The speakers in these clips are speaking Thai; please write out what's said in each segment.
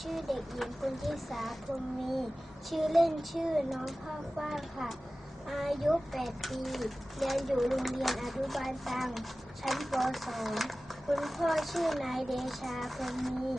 ชื่อเด็กหญิงปุญญิสาพรหมี ชื่อเล่นชื่อน้องข้าวฟ่างค่ะ อายุ 8 ปี เรียนอยู่โรงเรียนอนุบาลตัง ชั้นป .2 คุณพ่อชื่อนายเดชาพรหมี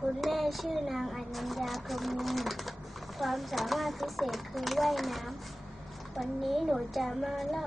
คุณแม่ชื่อนางอนัญญาพรหมี ความสามารถพิเศษคือว่ายน้ำ วันนี้หนูจะมาเล่า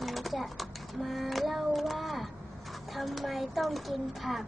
หนูจะมาเล่าว่าทำไมต้องกินผัก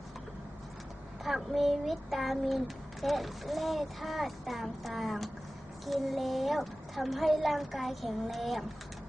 ผักมีวิตามินและแร่ธาตุต่างๆ กินแล้วทำให้ร่างกายแข็งแรง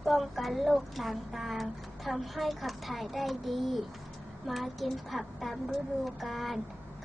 ป้องกันโรคต่างๆ ทำให้ขับถ่ายได้ดี มากินผักตามฤดูกาล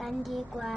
กันดีกว่า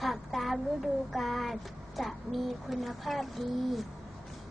ผักตามฤดูกาลจะมีคุณภาพดี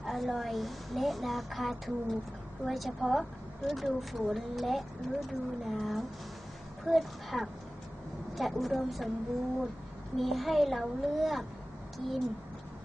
อร่อยและราคาถูก โดยเฉพาะฤดูฝนและฤดูหนาว พืชผัก จะอุดมสมบูรณ์ มีให้เราเลือกกิน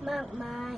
มากมาย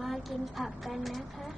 มากินผักกันนะคะ